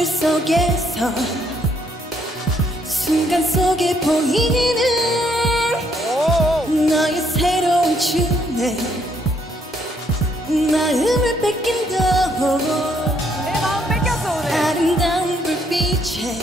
음료 속에서 순간 속에 보이는 너의 새로운 춤에 마음을 뺏긴다 내 마음 뺏겼어 오늘. 아름다운 불빛에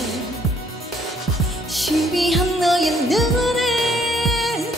신비한 너의 눈에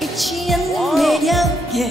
잊지 않는 매력에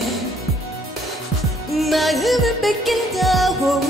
마음을 뺏긴다고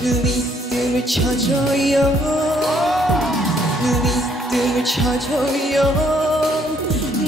리듬을 쳐줘요. 리듬을 쳐줘요.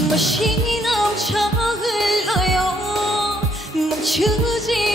멋이 넘쳐 흘러요. 멈추지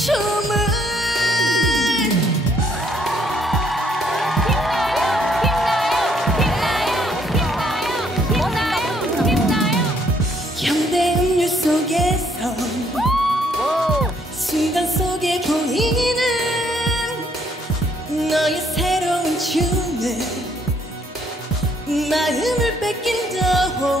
마음을 뺏긴다고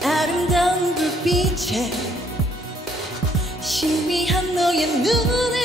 아름다운 불빛에 신비한 너의 눈에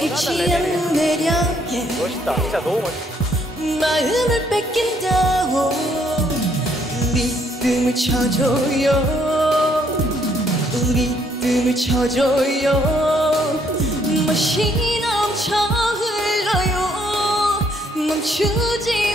잊지 않는 매력에 멋있다. 진짜 너무 멋있다. 마음을 뺏긴다고 리듬을 쳐줘요 리듬을 쳐줘요 멋이 넘쳐 흘러요 멈추지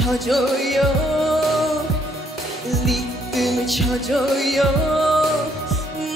쳐줘요 리듬을 쳐줘요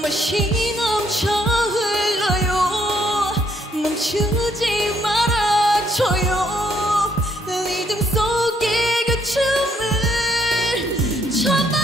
멋이 넘쳐 흘러요 멈추지 말아줘요 리듬 속의 그 춤을 춰봐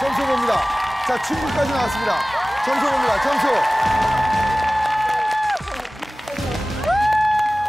점수 봅니다. 자, 춤까지 나왔습니다. 점수 봅니다. 점수.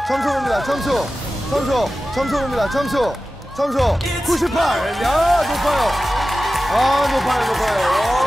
점수 봅니다. 점수. 점수. 점수 봅니다. 점수. 점수. 98. 야, 높아요. 아, 높아요, 높아요.